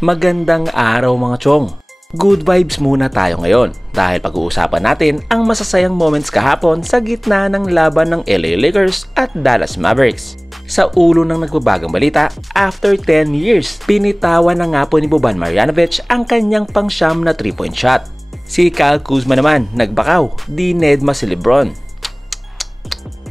Magandang araw mga chong! Good vibes muna tayo ngayon dahil pag-uusapan natin ang masasayang moments kahapon sa gitna ng laban ng LA Lakers at Dallas Mavericks. Sa ulo ng nagbabagang balita, after 10 years, pinitawan na nga po ni Boban Marjanovic ang kanyang pangsyam na 3-point shot. Si Kyle Kuzma naman, nagbakaw, di Nedma si Lebron.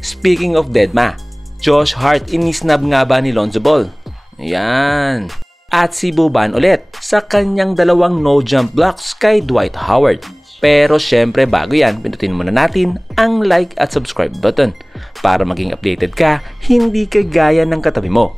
Speaking of Deadma, Josh Hart inisnab nga ba ni Lonzo Ball? Yan. At si Boban ulit sa kanyang dalawang no-jump blocks kay Dwight Howard. Pero syempre bago yan, pindutin muna natin ang like at subscribe button para maging updated ka, hindi ka gaya ng katabi mo.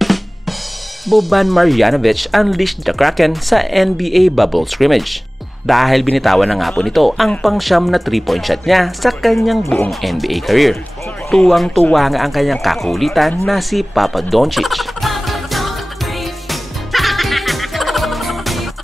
Boban Marjanovic unleashed the Kraken sa NBA bubble scrimmage. Dahil binitawan na nga po nito ang pangsyam na 3-point shot niya sa kanyang buong NBA career. Tuwang-tuwa nga ang kanyang kakulitan na si Papa Doncic.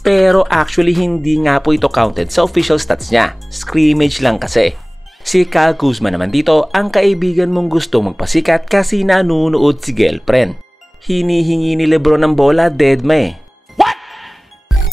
Pero actually hindi nga po ito counted sa official stats niya. Scrimmage lang kasi. Si Kyle Kuzma naman dito ang kaibigan mong gusto magpasikat kasi nanunood si girlfriend. Hinihingi ni Lebron ng bola, dead ma eh.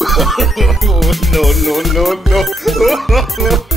no, no, no, no.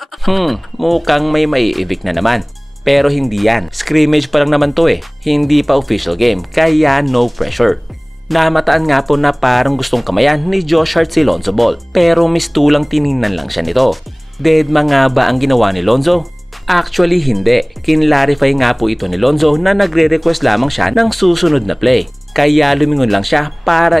Hmm, mukhang may maiibig na naman. Pero hindi yan. Scrimmage pa lang naman to eh. Hindi pa official game, kaya no pressure. Namataan nga po na parang gustong kamayan ni Josh Hart si Lonzo Ball. Pero mistulang tiningnan lang siya nito. Deadma nga ba ang ginawa ni Lonzo? Actually hindi. Kinlarify nga po ito ni Lonzo na nagre-request lamang siya ng susunod na play. Kaya lumingon lang siya para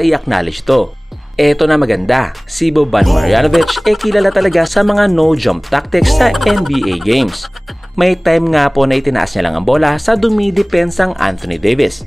i-acknowledge to. Eto na maganda, si Boban Marjanovic ay kilala talaga sa mga no-jump tactics sa NBA games. May time nga po na itinaas niya lang ang bola sa dumidepensang Anthony Davis.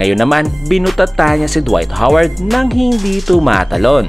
Ngayon naman, binutata niya si Dwight Howard nang hindi tumatalon.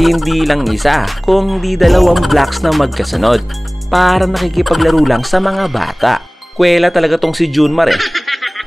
Hindi lang isa, kundi dalawang blocks na magkasunod. Para nakikipaglaro lang sa mga bata. Kwela talaga tong si Junmar eh.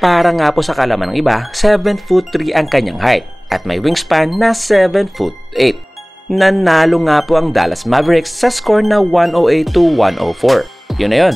Para nga po sa kalaman ng iba, 7 foot 3 ang kanyang height at may wingspan na 7 foot 8. Nanalo nga po ang Dallas Mavericks sa score na 108 to 104. Yun na yun.